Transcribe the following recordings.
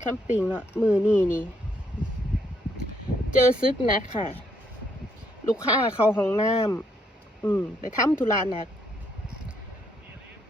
แคมปิ้งเนาะมือนี่นี่ เจอซึกนักค่ะ ลูกค้าเขาห้องน้ำอืม ไปทำธุระหนัก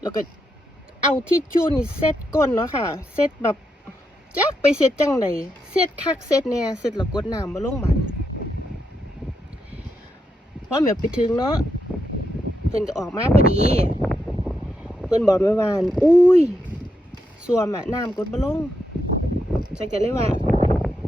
แล้วก็เอาที่ชู่นี่เซ็ตก้นเนาะค่ะเซ็ตแบบจักไปเซ็ตจังไดเซ็ตคักเซ็ตแหน่เซ็ตแล้วกดน้ำมาลงบันพอเหมียวไปถึงเนาะเพิ่อนก็ออกมาพอดี เพิ่อนบอกแม่วาน อุ้ยสวมอะน้ำกดบ่ลง ฉันก็เลยว่า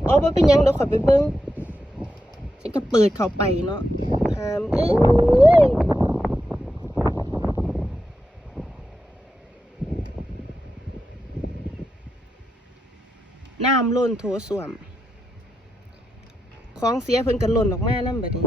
อ๋อบ่เป็นยังเดี๋ยวขอไปเบิ่งฉันก็เปิดเข้าไปเนาะหามเอ้ยน้ำล้นโถส้วม ของเสียเพิ่นก็ล้นออกมานำบัดนี้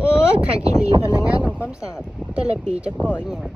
โอ้ยขักอีหลีพนักงานทำความสะอาดแต่ละปีจะพออีหยัง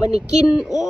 วันนี้กิน โอ้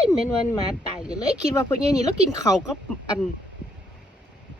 ยเม่นวันหมาตายเลย คิดว่าพวกนี้นี่แล้วกินเขาก็อัน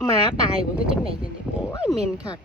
หมาตายว่าจังไหนเนี่ยวนี้โอ้ยเมนคัก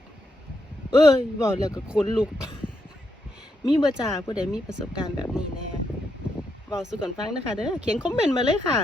เอ้ยบอกแล้วก็ขนลุก มีเบ่จ่าผู้ใดมีประสบการณ์แบบนี้แน่บอกสู่กันฟังนะคะเด้อเขียนคอมเมนต์มาเลยค่ะ